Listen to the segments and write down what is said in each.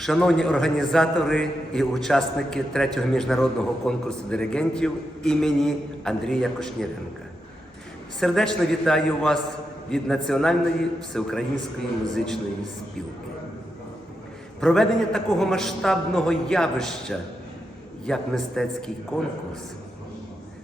Шановні організатори і учасники третього міжнародного конкурсу диригентів імені Андрія Кошніренка. Сердечно вітаю вас від Національної всеукраїнської музичної спілки. Проведення такого масштабного явища, як мистецький конкурс,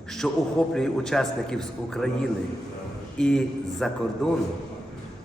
що охоплює учасників з України і з-за кордону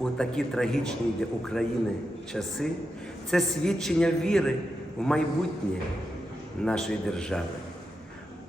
у такі трагічні для України часи, це свідчення віри в майбутнє нашої держави,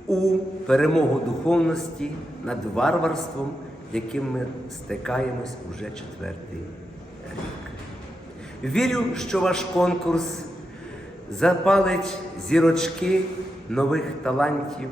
у перемогу духовності над варварством, яким ми стикаємось уже четвертий рік. Вірю, що ваш конкурс запалить зірочки нових талантів,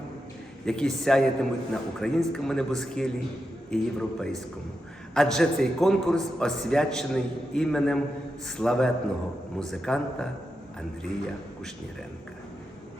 які сяятимуть на українському небосхилі і європейському. Адже цей конкурс освячений іменем славетного музиканта Андрія Кушніренка.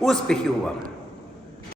Успіхів вам!